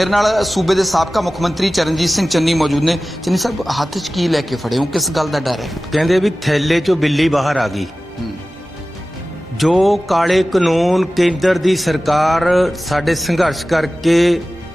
ਮੇਰੇ ਨਾਲ ਸੂਬੇ ਦੇ ਸਾਬਕਾ ਮੁੱਖ ਮੰਤਰੀ ਚਰਨਜੀਤ ਸਿੰਘ ਚੰਨੀ ਮੌਜੂਦ ਨੇ। ਚੰਨੀ ਸਾਹਿਬ, ਹੱਥ 'ਚ ਕੀ ਲੈ ਕੇ ਫੜੇ ਹੋ? ਕਿਸ ਗੱਲ ਦਾ ਡਰ ਹੈ? ਕਹਿੰਦੇ ਵੀ ਥੈਲੇ ਚੋਂ ਬਿੱਲੀ ਬਾਹਰ ਆ ਗਈ। ਜੋ ਕਾਲੇ ਕਾਨੂੰਨ ਕੇਂਦਰ ਦੀ ਸਰਕਾਰ ਸਾਡੇ ਸੰਘਰਸ਼ ਕਰਕੇ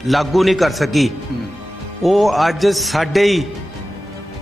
ਲਾਗੂ ਨਹੀਂ ਕਰ ਸਕੀ, ਉਹ ਅੱਜ ਸਾਡੇ ਹੀ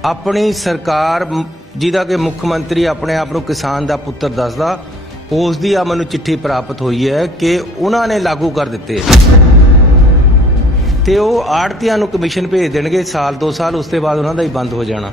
ਆਪਣੀ ਸਰਕਾਰ, ਜਿਹਦਾ ਕਿ ਮੁੱਖ ਮੰਤਰੀ ਆਪਣੇ ਆਪ ਨੂੰ ਕਿਸਾਨ ਦਾ ਪੁੱਤਰ ਦੱਸਦਾ, ਉਸ ਦੀ ਆ ਮੈਨੂੰ ਚਿੱਠੀ ਪ੍ਰਾਪਤ ਹੋਈ ਹੈ ਕਿ ਉਹਨਾਂ ਨੇ ਲਾਗੂ ਕਰ ਦਿੱਤੇ। ਤੇ ਉਹ ਆੜਤੀਆਂ ਨੂੰ ਕਮਿਸ਼ਨ ਭੇਜ ਦੇਣਗੇ ਸਾਲ ਦੋ ਸਾਲ ਉਸ ਤੋਂ ਬਾਅਦ ਉਹਨਾਂ ਦਾ ਹੀ ਬੰਦ ਹੋ ਜਾਣਾ।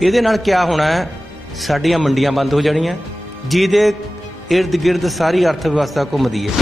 ਇਹਦੇ ਨਾਲ ਕੀ ਹੋਣਾ ਹੈ? ਸਾਡੀਆਂ ਮੰਡੀਆਂ ਬੰਦ ਹੋ ਜਾਣੀਆਂ। ਜਿਹਦੇ ਗਿਰਦ ਸਾਰੀ ਅਰਥ ਵਿਵਸਥਾ ਘੁੰਮਦੀ ਹੈ।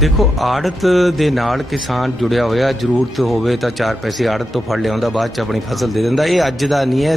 ਦੇਖੋ ਆੜਤ ਦੇ ਨਾਲ ਕਿਸਾਨ ਜੁੜਿਆ ਹੋਇਆ ਜ਼ਰੂਰਤ ਹੋਵੇ ਤਾਂ ਚਾਰ ਪੈਸੇ ਆੜਤ ਤੋਂ ਫੜ ਲਿਆਉਂਦਾ ਬਾਅਦ ਚ ਆਪਣੀ ਫਸਲ ਦੇ ਦਿੰਦਾ। ਇਹ ਅੱਜ ਦਾ ਨਹੀਂ ਹੈ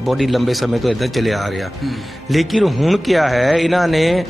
ਬੋਡੀ ਲੰਬੇ ਸਮੇਂ ਤੋਂ ਇਦਾਂ ਚੱਲਿਆ ਆ ਰਿਹਾ। ਲੇਕਿਨ ਹੁਣ ਕਿਆ ਹੈ ਇਹਨਾਂ ਨੇ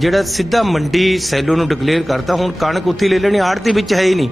ਜਿਹੜਾ ਸਿੱਧਾ ਮੰਡੀ ਸੈਲੋ ਨੂੰ ਡਿਕਲੇਅਰ ਕਰਤਾ, ਹੁਣ ਕਣਕ ਉੱਥੇ ਲੈ ਲੈਣੀ, ਆੜਤੀ ਵਿੱਚ ਹੈ ਹੀ ਨਹੀਂ।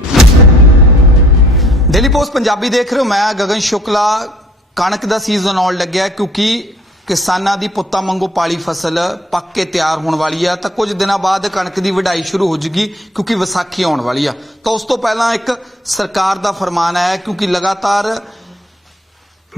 ਡੇਲੀ ਪੋਸਟ ਪੰਜਾਬੀ ਦੇਖ ਰਹੇ ਹੋ, ਮੈਂ ਗਗਨ ਸ਼ੁਕਲਾ। ਕਣਕ ਦਾ ਸੀਜ਼ਨ ਆਉਣ ਲੱਗਿਆ, ਕਿਉਂਕਿ ਕਿਸਾਨਾਂ ਦੀ ਪੁੱਤਾਂ ਵਾਂਗੂ ਪਾਲੀ ਫਸਲ ਪੱਕ ਕੇ ਤਿਆਰ ਹੋਣ ਵਾਲੀ ਆ। ਤਾਂ ਕੁਝ ਦਿਨਾਂ ਬਾਅਦ ਕਣਕ ਦੀ ਵਢਾਈ ਸ਼ੁਰੂ ਹੋ ਜੂਗੀ, ਕਿਉਂਕਿ ਵਿਸਾਖੀ ਆਉਣ ਵਾਲੀ ਆ। ਤਾਂ ਉਸ ਤੋਂ ਪਹਿਲਾਂ ਇੱਕ ਸਰਕਾਰ ਦਾ ਫਰਮਾਨ ਆਇਆ, ਕਿਉਂਕਿ ਲਗਾਤਾਰ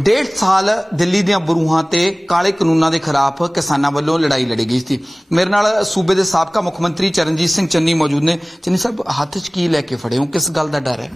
ਡੇਢ ਸਾਲ ਦਿੱਲੀ ਦੀਆਂ ਬਰੂਹਾਂ ਤੇ ਕਾਲੇ ਕਾਨੂੰਨਾਂ ਦੇ ਖਿਲਾਫ ਕਿਸਾਨਾਂ ਵੱਲੋਂ ਲੜਾਈ ਲੜੀ ਗਈ ਸੀ। ਮੇਰੇ ਨਾਲ ਸੂਬੇ ਦੇ ਸਾਬਕਾ ਮੁੱਖ ਮੰਤਰੀ ਚਰਨਜੀਤ ਸਿੰਘ ਚੰਨੀ ਮੌਜੂਦ ਨੇ। ਚੰਨੀ ਸਾਹਿਬ ਹੱਥ 'ਚ ਕੀ ਲੈ ਕੇ ਫੜੇ ਹੋ? ਕਿਸ ਗੱਲ ਦਾ ਡਰ ਹੈ?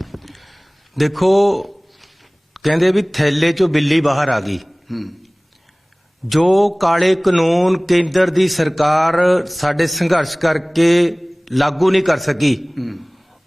ਦੇਖੋ ਕਹਿੰਦੇ ਵੀ ਥੈਲੇ ਚੋਂ ਬਿੱਲੀ ਬਾਹਰ ਆ ਗਈ। ਜੋ ਕਾਲੇ ਕਾਨੂੰਨ ਕੇਂਦਰ ਦੀ ਸਰਕਾਰ ਸਾਡੇ ਸੰਘਰਸ਼ ਕਰਕੇ ਲਾਗੂ ਨਹੀਂ ਕਰ ਸਕੀ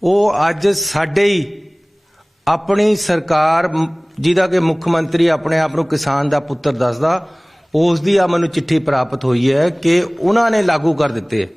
ਉਹ ਅੱਜ ਸਾਡੇ ਹੀ ਆਪਣੀ ਸਰਕਾਰ ਜਿਹਦਾ ਕਿ ਮੁੱਖ ਮੰਤਰੀ ਆਪਣੇ ਆਪ ਨੂੰ ਕਿਸਾਨ ਦਾ ਪੁੱਤਰ ਦੱਸਦਾ ਉਸ ਦੀ ਆ ਮੈਨੂੰ ਚਿੱਠੀ ਪ੍ਰਾਪਤ ਹੋਈ ਹੈ ਕਿ ਉਹਨਾਂ ਨੇ ਲਾਗੂ ਕਰ ਦਿੱਤੇ।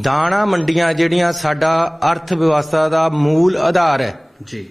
ਦਾਣਾ ਮੰਡੀਆਂ ਜਿਹੜੀਆਂ ਸਾਡਾ ਅਰਥ ਵਿਵਸਥਾ ਦਾ ਮੂਲ ਆਧਾਰ ਹੈ। ਜੀ।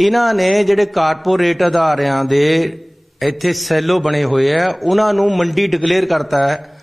ਇਹਨਾਂ ਨੇ ਜਿਹੜੇ ਕਾਰਪੋਰੇਟ ਅਦਾਰਿਆਂ ਦੇ ਇੱਥੇ ਸੈਲੋ ਬਣੇ ਹੋਏ ਆ ਉਹਨਾਂ ਨੂੰ ਮੰਡੀ ਡਿਕਲੇਅਰ ਕਰਤਾ ਹੈ।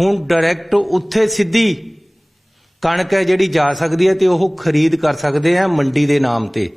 ਹੁਣ ਡਾਇਰੈਕਟ ਉੱਥੇ ਸਿੱਧੀ ਕਣਕ ਹੈ ਜਿਹੜੀ ਜਾ ਸਕਦੀ ਹੈ ਤੇ ਉਹ ਖਰੀਦ ਕਰ ਸਕਦੇ ਆ ਮੰਡੀ ਦੇ ਨਾਮ ਤੇ।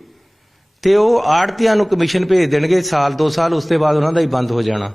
ਤੇ ਉਹ ਆੜਤੀਆਂ ਨੂੰ ਕਮਿਸ਼ਨ ਭੇਜ ਦੇਣਗੇ ਸਾਲ ਦੋ ਸਾਲ ਉਸ ਤੋਂ ਬਾਅਦ ਉਹਨਾਂ ਦਾ ਹੀ ਬੰਦ ਹੋ ਜਾਣਾ।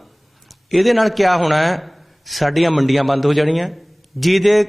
ਇਹਦੇ ਨਾਲ ਕੀ ਹੋਣਾ ਹੈ? ਸਾਡੀਆਂ ਮੰਡੀਆਂ ਬੰਦ ਹੋ ਜਾਣੀਆਂ। ਜਿਹਦੇ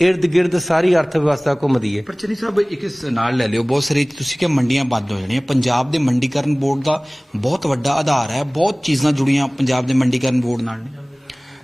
ਇਰਦ ਗਿਰਦ ਸਾਰੀ ਅਰਥ ਵਿਵਸਥਾ ਘੁੰਮਦੀ ਹੈ। ਪਰ ਚੰਨੀ ਸਾਹਿਬ ਇੱਕ ਇਸ ਨਾਲ ਲੈ ਲਿਓ ਬਹੁਤ ਸਾਰੀ ਤੁਸੀਂ ਕਿ ਮੰਡੀਆਂ ਬੰਦ ਹੋ ਜਾਣੀਆਂ। ਪੰਜਾਬ ਦੇ ਮੰਡੀਕਰਨ ਬੋਰਡ ਦਾ ਬਹੁਤ ਵੱਡਾ ਆਧਾਰ ਹੈ। ਬਹੁਤ ਚੀਜ਼ਾਂ ਜੁੜੀਆਂ ਪੰਜਾਬ ਦੇ ਮੰਡੀਕਰਨ ਬੋਰਡ ਨਾਲ। ਨੇ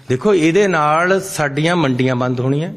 ਦੇਖੋ ਇਹਦੇ ਨਾਲ ਸਾਡੀਆਂ ਮੰਡੀਆਂ ਬੰਦ ਹੋਣੀਆਂ।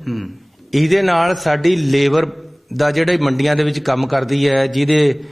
ਇਹਦੇ ਨਾਲ ਸਾਡੀ ਲੇਬਰ ਦਾ ਜਿਹੜੇ ਮੰਡੀਆਂ ਦੇ ਵਿੱਚ ਕੰਮ ਕਰਦੀ ਹੈ ਜਿਹਦੇ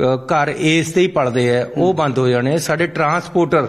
ਘਰ ਏਸ ਤੇ ਹੀ ਪਲਦੇ ਆ ਉਹ ਬੰਦ ਹੋ ਜਾਣੇ ਸਾਡੇ ਟਰਾਂਸਪੋਰਟਰ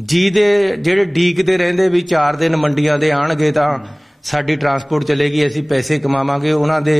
ਜਿਹਦੇ ਜਿਹੜੇ ਡੀਕਦੇ ਰਹਿੰਦੇ ਵੀ 4 ਦਿਨ ਮੰਡੀਆਂ ਦੇ ਆਣਗੇ ਤਾਂ ਸਾਡੀ ਟਰਾਂਸਪੋਰਟ ਚੱਲੇਗੀ ਅਸੀਂ ਪੈਸੇ ਕਮਾਵਾਂਗੇ। ਉਹਨਾਂ ਦੇ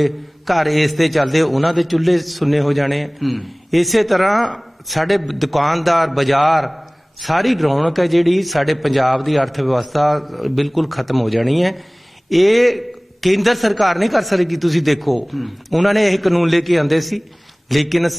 ਘਰ ਏਸ ਤੇ ਚੱਲਦੇ ਉਹਨਾਂ ਦੇ ਚੁੱਲ੍ਹੇ ਸੁੰਨੇ ਹੋ ਜਾਣੇ ਆ। ਇਸੇ ਤਰ੍ਹਾਂ ਸਾਡੇ ਦੁਕਾਨਦਾਰ ਬਾਜ਼ਾਰ ਸਾਰੀ ਰੌਣਕ ਹੈ ਜਿਹੜੀ ਸਾਡੇ ਪੰਜਾਬ ਦੀ ਅਰਥ ਵਿਵਸਥਾ ਬਿਲਕੁਲ ਖਤਮ ਹੋ ਜਾਣੀ ਹੈ। ਇਹ ਕੇਂਦਰ ਸਰਕਾਰ ਨਹੀਂ ਕਰ ਸਕੇਗੀ ਤੁਸੀਂ ਦੇਖੋ। ਉਹਨਾਂ ਨੇ ਇਹ ਕਾਨੂੰਨ ਲੈ ਕੇ ਆਂਦੇ ਸੀ। ਲੇਕਿਨ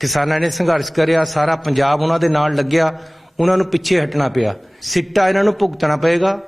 ਕਿਸਾਨਾਂ ਨੇ ਸੰਘਰਸ਼ ਕਰਿਆ, ਸਾਰਾ ਪੰਜਾਬ ਉਹਨਾਂ ਦੇ ਨਾਲ ਲੱਗਿਆ, ਉਹਨਾਂ ਨੂੰ ਪਿੱਛੇ ਹਟਣਾ ਪਿਆ। ਸਿੱਟਾ ਇਹਨਾਂ ਨੂੰ ਭੁਗਤਣਾ ਪਏਗਾ।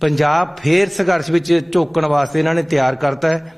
ਪੰਜਾਬ ਫੇਰ ਸੰਘਰਸ਼ ਵਿੱਚ ਝੋਕਣ ਵਾਸਤੇ ਇਹਨਾਂ ਨੇ ਤਿਆਰ ਕਰਤਾ ਹੈ।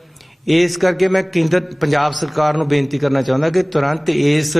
ਇਸ ਕਰਕੇ ਮੈਂ ਕੇਂਦਰ, ਪੰਜਾਬ ਸਰਕਾਰ ਨੂੰ ਬੇਨਤੀ ਕਰਨਾ ਚਾਹੁੰਦਾ ਕਿ ਤੁਰੰਤ ਇਸ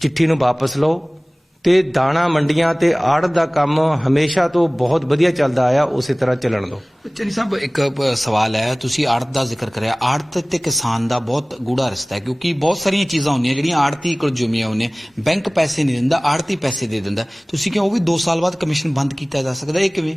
ਚਿੱਠੀ ਨੂੰ ਵਾਪਸ ਲਓ। ਤੇ ਦਾਣਾ ਮੰਡੀਆਂ ਤੇ ਆੜ ਦਾ ਕੰਮ ਹਮੇਸ਼ਾ ਤੋਂ ਬਹੁਤ ਵਧੀਆ ਚੱਲਦਾ ਆਇਆ, ਉਸੇ ਤਰ੍ਹਾਂ ਚੱਲਣ ਦਿਓ ਚੰਨੀ ਸਾਹਿਬ, ਇੱਕ ਸਵਾਲ ਹੈ। ਤੁਸੀਂ ਆੜਤ ਦਾ ਜ਼ਿਕਰ ਕਰਿਆ। ਆੜਤ ਤੇ ਕਿਸਾਨ ਦਾ ਬਹੁਤ ਗੂੜਾ ਰਿਸ਼ਤਾ ਹੈ, ਕਿਉਂਕਿ ਬਹੁਤ ਸਾਰੀਆਂ ਚੀਜ਼ਾਂ ਹੁੰਦੀਆਂ ਜਿਹੜੀਆਂ ਆੜਤੀ ਕੋਲ ਜੁਮੀਆਂ ਹੁੰਦੀਆਂ। ਬੈਂਕ ਪੈਸੇ ਨਹੀਂ ਦਿੰਦਾ, ਆੜਤੀ ਪੈਸੇ ਦੇ ਦਿੰਦਾ। ਤੁਸੀਂ ਕਿਹਾ ਉਹ ਵੀ 2 ਸਾਲ ਬਾਅਦ ਕਮਿਸ਼ਨ ਬੰਦ ਕੀਤਾ ਜਾ ਸਕਦਾ, ਇਹ ਕਿਵੇਂ?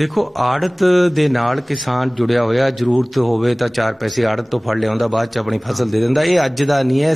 ਦੇਖੋ ਆੜਤ ਦੇ ਨਾਲ ਕਿਸਾਨ ਜੁੜਿਆ ਹੋਇਆ ਜ਼ਰੂਰਤ ਹੋਵੇ ਤਾਂ ਚਾਰ ਪੈਸੇ ਆੜਤ ਤੋਂ ਫੜ ਲਿਆਉਂਦਾ ਬਾਅਦ ਚ ਆਪਣੀ ਫਸਲ ਦੇ ਦਿੰਦਾ। ਇਹ ਅੱਜ ਦਾ ਨਹੀਂ ਹੈ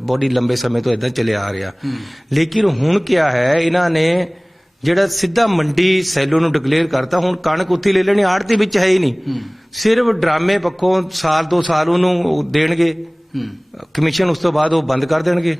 ਬੋਡੀ ਲੰਬੇ ਸਮੇਂ ਤੋਂ ਇਦਾਂ ਚੱਲਿਆ ਆ ਰਿਹਾ। ਲੇਕਿਨ ਹੁਣ ਕਿਆ ਹੈ ਇਹਨਾਂ ਨੇ ਜਿਹੜਾ ਸਿੱਧਾ ਮੰਡੀ ਸੈਲੋ ਨੂੰ ਡਿਕਲੇਅਰ ਕਰਤਾ ਹੁਣ ਕਣਕ ਉੱਥੇ ਲੈ ਲੈਣੀ ਆੜਤੀ ਵਿੱਚ ਹੈ ਹੀ ਨਹੀਂ। ਸਿਰਫ ਡਰਾਮੇ ਪੱਖੋਂ ਸਾਲ ਦੋ ਸਾਲ ਉਹਨੂੰ ਉਹ ਦੇਣਗੇ ਕਮਿਸ਼ਨ ਉਸ ਤੋਂ ਬਾਅਦ ਉਹ ਬੰਦ ਕਰ ਦੇਣਗੇ।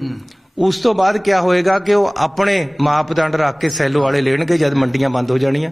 ਉਸ ਤੋਂ ਬਾਅਦ ਕੀ ਹੋਏਗਾ ਕਿ ਉਹ ਆਪਣੇ ਮਾਪਦੰਡ ਰੱਖ ਕੇ ਸੈਲੋ ਵਾਲੇ ਲੈਣਗੇ ਜਦ ਮੰਡੀਆਂ ਬੰਦ ਹੋ ਜਾਣੀਆਂ।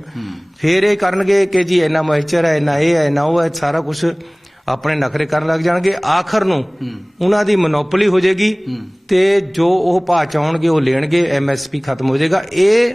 ਫਿਰ ਇਹ ਕਰਨਗੇ ਕਿ ਜੀ ਇੰਨਾ ਮੋਇਸਚਰ ਹੈ ਇੰਨਾ ਇਹ ਹੈ ਇੰਨਾ ਉਹ ਹੈ ਸਾਰਾ ਕੁਝ ਆਪਣੇ ਨਖਰੇ ਕਰਨ ਲੱਗ ਜਾਣਗੇ। ਆਖਰ ਨੂੰ ਉਹਨਾਂ ਦੀ ਮੋਨੋਪੋਲੀ ਹੋ ਜਾਏਗੀ ਤੇ ਜੋ ਉਹ ਭਾਅ ਚਾਉਣਗੇ ਉਹ ਲੈਣਗੇ ਐਮਐਸਪੀ ਖਤਮ ਹੋ ਜਾਏਗਾ। ਇਹ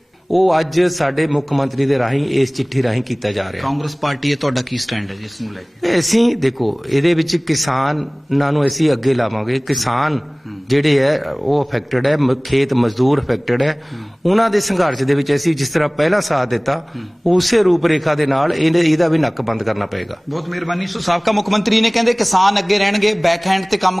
ਉਹ ਅੱਜ ਸਾਡੇ ਮੁੱਖ ਮੰਤਰੀ ਦੇ ਰਾਹੀਂ ਇਸ ਚਿੱਠੀ ਰਾਹੀਂ ਕੀਤਾ ਜਾ ਰਿਹਾ। ਕਾਂਗਰਸ ਪਾਰਟੀ ਇਹ ਤੁਹਾਡਾ ਕੀ ਸਟੈਂਡ ਹੈ ਜਿਸ ਨੂੰ ਲੈ ਕੇ? ਅਸੀਂ ਦੇਖੋ ਇਹਦੇ ਵਿੱਚ ਕਿਸਾਨਾਂ ਨੂੰ ਅਸੀਂ ਅੱਗੇ ਲਾਵਾਂਗੇ। ਕਿਸਾਨ ਜਿਹੜੇ ਹੈ ਉਹ ਅਫੈਕਟਡ ਹੈ ਖੇਤ ਮਜ਼ਦੂਰ ਅਫੈਕਟਡ ਹੈ। ਉਹਨਾਂ ਦੇ ਸੰਘਰਸ਼ ਦੇ ਵਿੱਚ ਅਸੀਂ ਜਿਸ ਤਰ੍ਹਾਂ ਪਹਿਲਾਂ ਸਾਥ ਦਿੱਤਾ, ਉਸੇ ਰੂਪ ਰੇਖਾ ਦੇ ਨਾਲ ਇਹਨੇ ਇਹਦਾ ਵੀ ਨੱਕ ਬੰਦ ਕਰਨਾ ਪਏਗਾ। ਬਹੁਤ ਮਿਹਰਬਾਨੀ। ਸੋ ਸਾਬਕਾ ਮੁੱਖ ਮੰਤਰੀ ਨੇ ਕਹਿੰਦੇ ਕਿਸਾਨ ਅੱਗੇ ਰਹਿਣਗੇ ਬੈਕਹੈਂਡ ਤੇ ਕੰਮ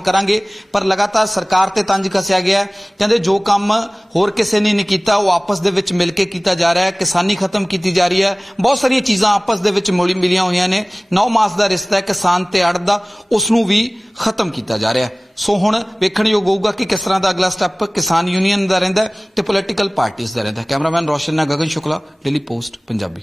ਕਰਾਂਗੇ, ਪਰ ਲਗਾਤਾਰ ਸਰਕਾਰ ਤੇ ਤੰਜ ਕੱਸਿਆ ਗਿਆ ਕਹਿੰਦੇ ਜੋ ਕੰਮ ਹੋਰ ਕਿਸੇ ਨੇ ਨਹੀਂ ਕੀਤਾ, ਉਹ ਆਪਸ ਦੇ ਵਿੱਚ ਮਿਲ ਕੇ ਕੀਤਾ ਜਾ ਰਿਹਾ ਹੈ, ਕਿਸਾਨੀ ਖਤਮ ਕੀਤੀ ਜਾ ਰਹੀ ਹੈ। ਬਹੁਤ ਸਾਰੀਆਂ ਚੀਜ਼ਾਂ ਆਪਸ ਦੇ ਵਿੱਚ ਮੋਲੀ ਮਿਲੀਆਂ ਹੋਈਆਂ ਨੇ। 9 ਮਾਸ ਦਾ ਰਿਸ਼ਤਾ ਹੈ, ਕਿਸਾਨ ਤੇ ਅੜ ਦਾ ਉਸ ਨੂੰ ਵੀ ਖਤਮ ਕੀਤਾ ਜਾ ਰਿਹਾ ਹੈ। ਸੋ ਹੁਣ ਵੇਖਣਯੋਗ ਹੋਊਗਾ ਕਿ ਕਿਸ ਤਰ੍ਹਾਂ ਦਾ ਅਗਲਾ ਸਟੈਪ ਕਿਸਾਨ ਯੂਨੀਅਨ ਦਾ ਰਹਿੰਦਾ ਤੇ ਪੋਲੀਟੀਕਲ ਪਾਰਟੀ ਪਾਰਟੀਆਂ ਦਾ ਰਹਿੰਦਾ। ਕੈਮਰਾਮੈਨ ਰੋਸ਼ਨ ਨਾਲ ਗਗਨ ਸ਼ੁਕਲਾ ਡੇਲੀ ਪੋਸਟ ਪੰਜਾਬੀ।